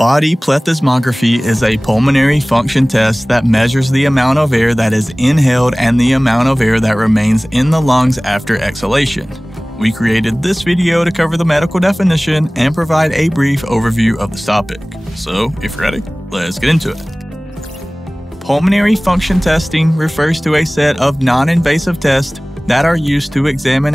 Body plethysmography is a pulmonary function test that measures the amount of air that is inhaled and the amount of air that remains in the lungs after exhalation. We created this video to cover the medical definition and provide a brief overview of this topic. So, if you're ready, let's get into it. Pulmonary function testing refers to a set of non-invasive tests that are used to examine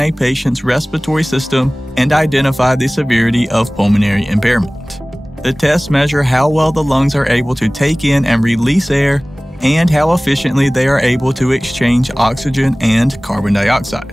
a patient's respiratory system and identify the severity of pulmonary impairment. The tests measure how well the lungs are able to take in and release air and how efficiently they are able to exchange oxygen and carbon dioxide.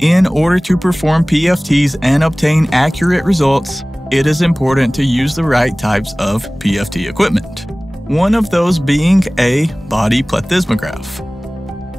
In order to perform PFTs and obtain accurate results, it is important to use the right types of PFT equipment. One of those being a body plethysmograph.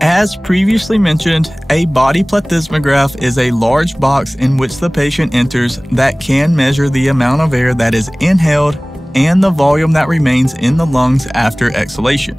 As previously mentioned, a body plethysmograph is a large box in which the patient enters that can measure the amount of air that is inhaled and the volume that remains in the lungs after exhalation.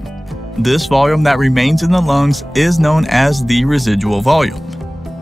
This volume that remains in the lungs is known as the residual volume.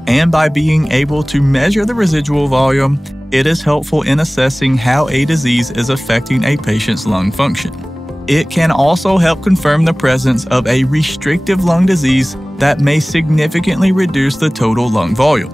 And by being able to measure the residual volume, it is helpful in assessing how a disease is affecting a patient's lung function. It can also help confirm the presence of a restrictive lung disease that may significantly reduce the total lung volume.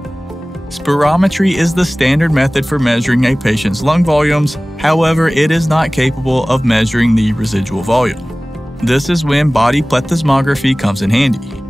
Spirometry is the standard method for measuring a patient's lung volumes, however, it is not capable of measuring the residual volume. This is when body plethysmography comes in handy.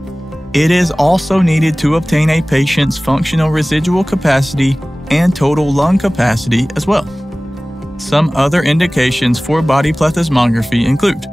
It is also needed to obtain a patient's functional residual capacity and total lung capacity as well. Some other indications for body plethysmography include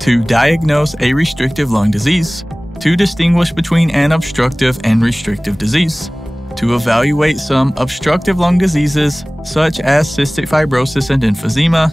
to diagnose a restrictive lung disease, to distinguish between an obstructive and restrictive disease, to evaluate some obstructive lung diseases such as cystic fibrosis and emphysema,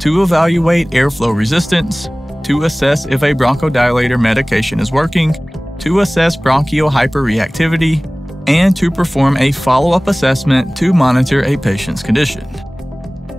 to evaluate airflow resistance, to assess if a bronchodilator medication is working, to assess bronchial hyperreactivity, and to perform a follow up assessment to monitor a patient's condition.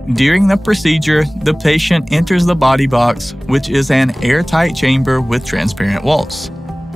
During the procedure, the patient enters the body box, which is an airtight chamber with transparent walls.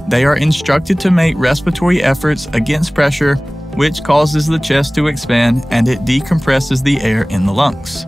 They are instructed to make respiratory efforts against pressure, which causes the chest to expand and it decompresses the air in the lungs.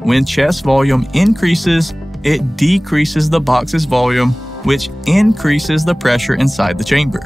When chest volume increases, it decreases the box's volume, which increases the pressure inside the chamber.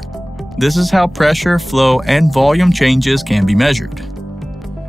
This is how pressure, flow, and volume changes can be measured.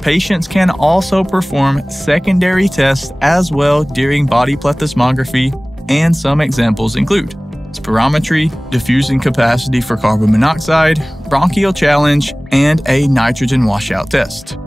Patients can also perform secondary tests as well during body plethysmography, and some examples include spirometry, diffusing capacity for carbon monoxide, bronchial challenge, and a nitrogen washout test.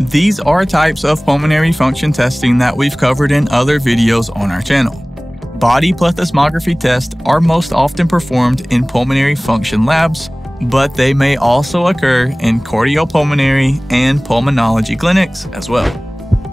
These are types of pulmonary function testing that we've covered in other videos on our channel. Body plethysmography tests are most often performed in pulmonary function labs, but they may also occur in cardiopulmonary and pulmonology clinics as well.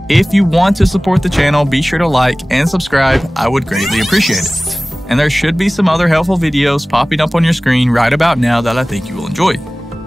If you want to support the channel, be sure to like and subscribe. I would greatly appreciate it. And there should be some other helpful videos popping up on your screen right about now that I think you will enjoy.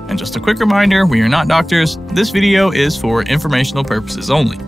And just a quick reminder, we are not doctors. This video is for informational purposes only.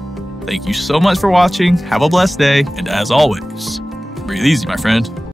Thank you so much for watching, have a blessed day, and as always, breathe easy, my friend.